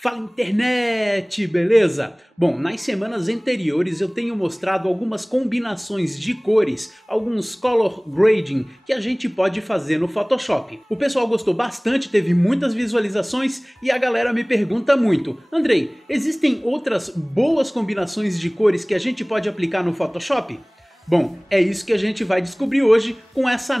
Fala internet, beleza? Bom, nas semanas anteriores eu tenho mostrado algumas combinações de cores, alguns color grading que a gente pode fazer no Photoshop. O pessoal gostou bastante, teve muitas visualizações e a galera me pergunta muito: Andrei, existem outras boas combinações de cores que a gente pode aplicar no Photoshop? Bom, é isso que a gente vai descobrir hoje com essa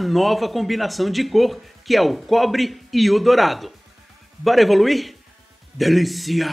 nova combinação de cor que é o cobre e o dourado. Bora evoluir? Delícia!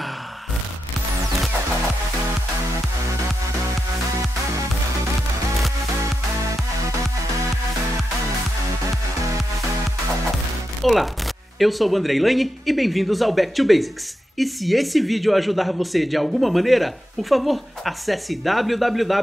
Olá, eu sou o Andrei Lane e bem-vindos ao Back to Basics. E se esse vídeo ajudar você de alguma maneira, por favor, acesse www.apoia.se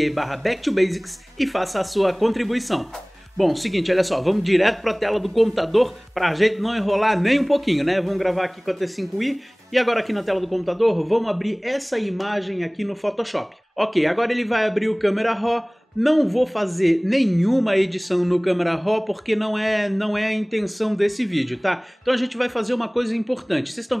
barra backtobasics e faça a sua contribuição. Bom, seguinte, olha só, vamos direto para a tela do computador para a gente não enrolar nem um pouquinho, né? Vamos gravar aqui com a T5i e agora aqui na tela do computador vamos abrir essa imagem aqui no Photoshop. Ok, agora ele vai abrir o Camera Raw, não vou fazer nenhuma edição no Camera Raw porque não é, não é a intenção desse vídeo, tá? Então a gente vai fazer uma coisa importante. Vocês estão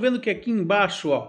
vendo que aqui embaixo, ó,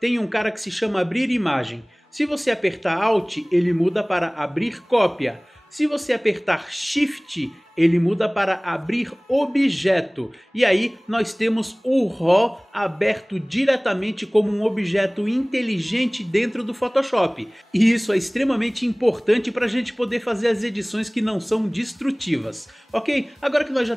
tem um cara que se chama abrir imagem. Se você apertar Alt, ele muda para abrir cópia. Se você apertar Shift, ele muda para abrir objeto. E aí nós temos o RAW aberto diretamente como um objeto inteligente dentro do Photoshop. E isso é extremamente importante para a gente poder fazer as edições que não são destrutivas. Ok? Agora que nós já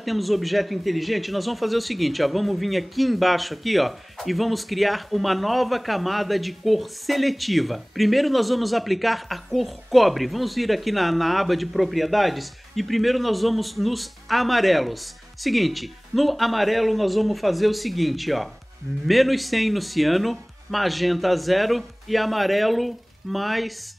temos o objeto inteligente, nós vamos fazer o seguinte, ó, vamos vir aqui embaixo aqui, ó, e vamos criar uma nova camada de cor seletiva. Primeiro nós vamos aplicar a cor cobre. Vamos vir aqui na, na aba de propriedades e primeiro nós vamos nos amarelos. Seguinte, no amarelo nós vamos fazer o seguinte, ó, menos 100 no ciano, magenta 0 e amarelo mais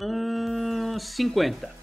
hum, 50.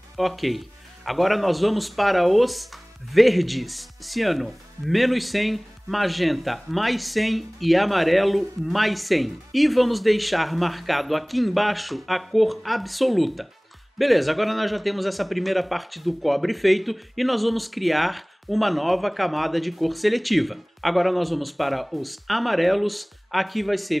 Ok. Agora nós vamos para os verdes. Ciano, menos 100, magenta mais 100 e amarelo mais 100. E vamos deixar marcado aqui embaixo a cor absoluta. Beleza, agora nós já temos essa primeira parte do cobre feito e nós vamos criar uma nova camada de cor seletiva. Agora nós vamos para os amarelos, aqui vai ser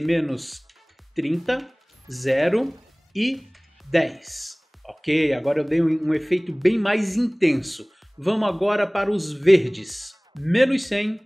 menos 30, 0 e 10. Ok, agora eu dei um, um efeito bem mais intenso. Vamos agora para os verdes. Menos 100,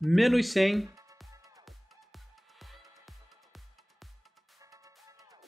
menos 100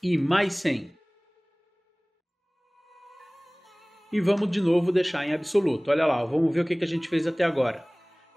e mais 100. E vamos de novo deixar em absoluto. Olha lá, vamos ver o que, a gente fez até agora.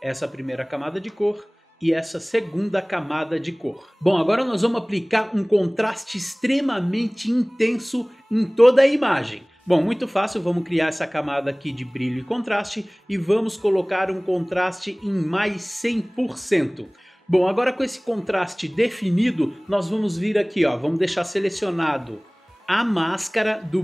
Essa primeira camada de cor, e essa segunda camada de cor. Bom, agora nós vamos aplicar um contraste extremamente intenso em toda a imagem. Bom, muito fácil, vamos criar essa camada aqui de brilho e contraste e vamos colocar um contraste em mais 100%. Bom, agora com esse contraste definido, nós vamos vir aqui, ó, vamos deixar selecionado a máscara do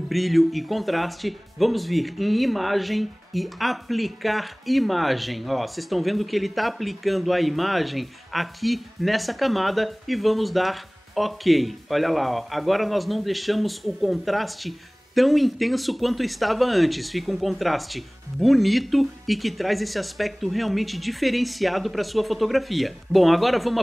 brilho e contraste, vamos vir em imagem e aplicar imagem. Ó, vocês estão vendo que ele está aplicando a imagem aqui nessa camada e vamos dar OK. Olha lá, ó. agora nós não deixamos o contraste tão intenso quanto estava antes. Fica um contraste bonito e que traz esse aspecto realmente diferenciado para sua fotografia. Bom, agora vamos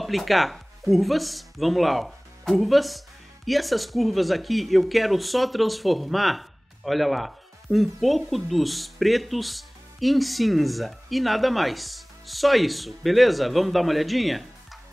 aplicar curvas. Vamos lá, ó. curvas e essas curvas aqui eu quero só transformar, olha lá, um pouco dos pretos em cinza e nada mais. Só isso, beleza? Vamos dar uma olhadinha?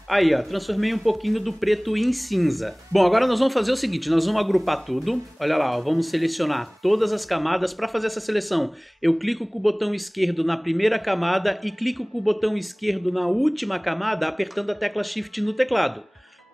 Aí, ó, transformei um pouquinho do preto em cinza. Bom, agora nós vamos fazer o seguinte, nós vamos agrupar tudo. Olha lá, ó, vamos selecionar todas as camadas. Para fazer essa seleção, eu clico com o botão esquerdo na primeira camada e clico com o botão esquerdo na última camada, apertando a tecla Shift no teclado.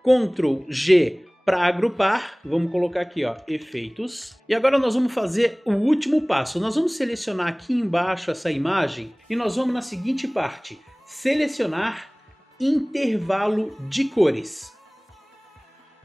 Ctrl G para agrupar, vamos colocar aqui, ó, efeitos. E agora nós vamos fazer o último passo. Nós vamos selecionar aqui embaixo essa imagem e nós vamos na seguinte parte, selecionar intervalo de cores.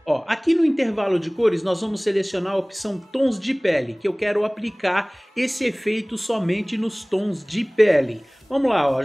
Ó, aqui no intervalo de cores nós vamos selecionar a opção tons de pele, que eu quero aplicar esse efeito somente nos tons de pele. Vamos lá, ó,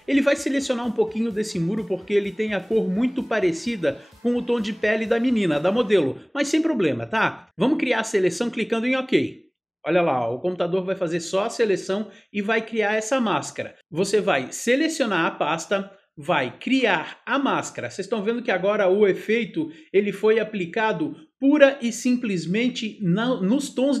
ele vai selecionar um pouquinho desse muro porque ele tem a cor muito parecida com o tom de pele da menina, da modelo, mas sem problema, tá? Vamos criar a seleção clicando em OK. Olha lá, ó, o computador vai fazer só a seleção e vai criar essa máscara. Você vai selecionar a pasta, vai criar a máscara. Vocês estão vendo que agora o efeito ele foi aplicado pura e simplesmente na, nos tons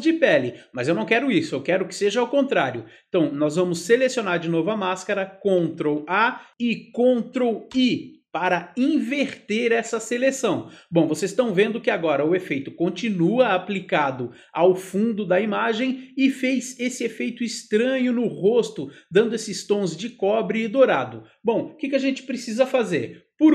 de pele. Mas eu não quero isso, eu quero que seja ao contrário. Então, nós vamos selecionar de novo a máscara, Ctrl A e Ctrl I para inverter essa seleção. Bom, vocês estão vendo que agora o efeito continua aplicado ao fundo da imagem e fez esse efeito estranho no rosto, dando esses tons de cobre e dourado. Bom, o que, que a gente precisa fazer? Por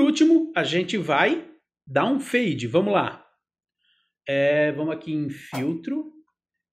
último, a gente vai dar um fade. Vamos lá. É, vamos aqui em filtro,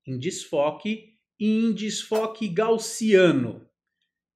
em desfoque e em desfoque gaussiano.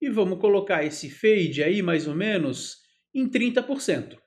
E vamos colocar esse fade aí mais ou menos em 30%.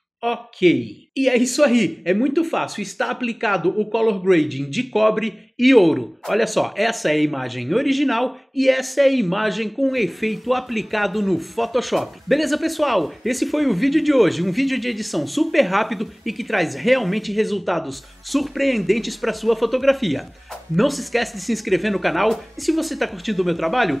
Ok. E é isso aí, é muito fácil, está aplicado o color grading de cobre e ouro. Olha só, essa é a imagem original e essa é a imagem com efeito aplicado no Photoshop. Beleza pessoal? Esse foi o vídeo de hoje, um vídeo de edição super rápido e que traz realmente resultados surpreendentes para sua fotografia. Não se esquece de se inscrever no canal e se você está curtindo o meu trabalho,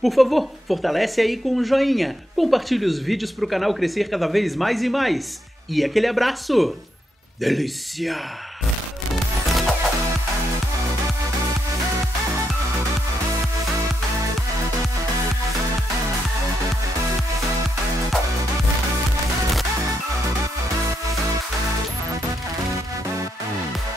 por favor, fortalece aí com um joinha, compartilhe os vídeos para o canal crescer cada vez mais e mais. E aquele abraço! Delícia!